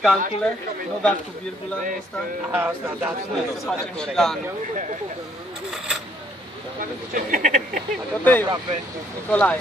calcule, nu dați cu virgulă în ăsta. Asta, da, nu să facem și la anul. Coteiu, Nicolae.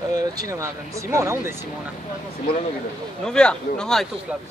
Uh, Cine mai avem? Simona, unde e Simona? Simona nu vine. Nu vrea? Nu, hai tu, Flavius.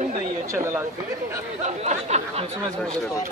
Unde e celălalt? Mulțumesc mult de tot.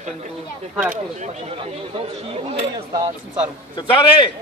Și tu pentru... Hai acolo să facem tot. Și unde e ăsta, țânțarul? Țățare!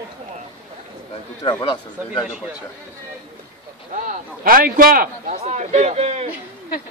Stai cu treabă, lasă-l, Să îi vină dai și după el. aceea. Hai încoa!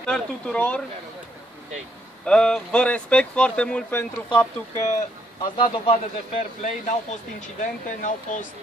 Salutări tuturor! Uh, Vă respect foarte mult pentru faptul că ați dat dovadă de fair play, n-au fost incidente, n-au fost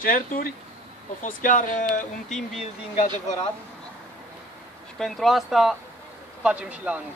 certuri, a fost chiar uh, un team building adevărat și pentru asta facem și la anul.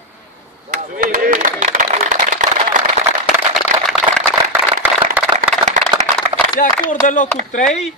Se acordă locul 3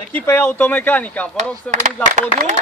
echipei Automecanica. Vă rog să veniți la podium.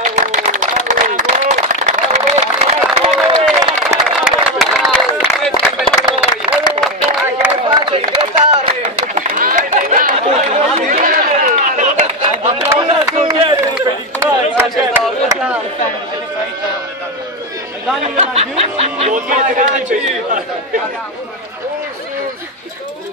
Medaliile la gând și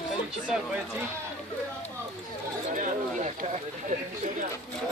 Felicitări băieții!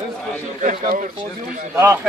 În sfârșit călcăm pe podium. Da.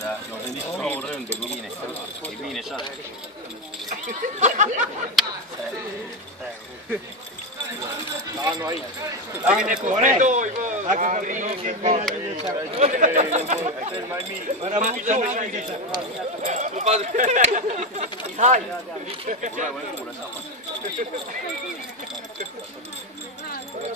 Da, au venit și nouă rând, e bine. E bine așa.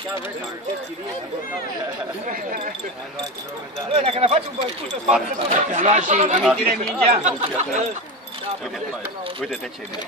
Ți-a luat și amintire mingea? Uite de ce vine.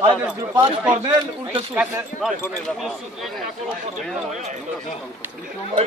Haideți grupați, Cornel, urcă sus. Hai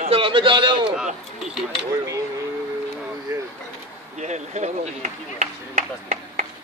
la medalia, mă!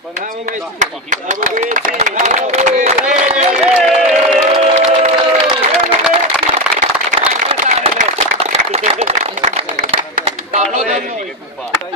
Brawo, majstrzyni! Brawo, dzieci!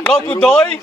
Locul 2,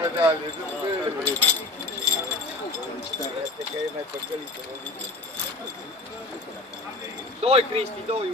medalie. Doi, Cristi, doi.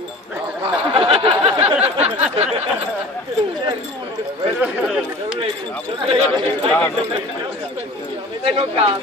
Te nu caz.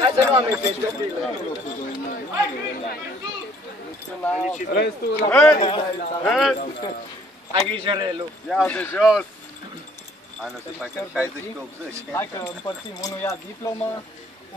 Hai să nu amintesc copilul. Restul la Ai grijă, Relu. Ia de jos! Hai, nu se facă 60 pe 80. Hai că împărțim. Unul ia diplomă,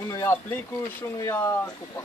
unul ia plicul și unul ia cupa.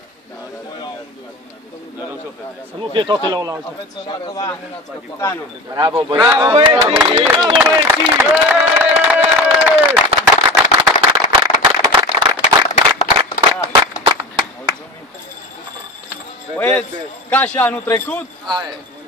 Să nu fie toate la oaltă. Aveți onoarea să rămânați capitanul. Bravo, Bravo, băieții! Bravo, băieții! Băieți, ca și anul trecut,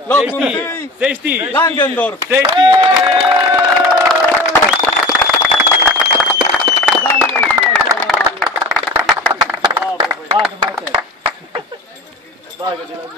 locul întâi, Se știe! Langendorf. Se știe! Bagă mai tare.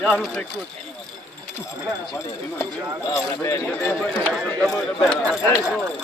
E anul trecut.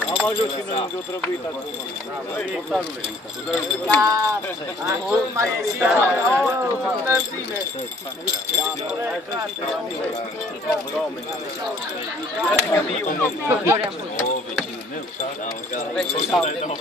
Am ajuns și noi unde o trebuit acum. Portarule.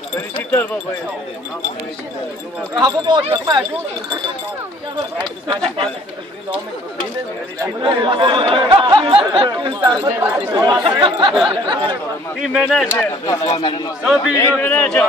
Felicitări, bă, băieți! Bravo, Boșca, cum ai ajuns? Team manager! Să vină manager!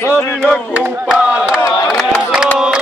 Să vină cupa la Crăciun,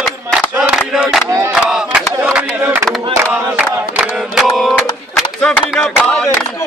să vină cupa, să vină cupa la Crăciun, să vină banii,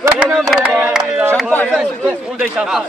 Să vină banii! șampanie! Unde e șampanie?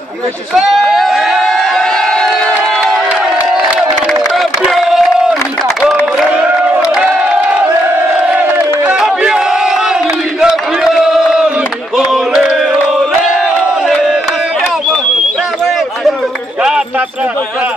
Gata, gata!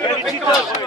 Felicitări!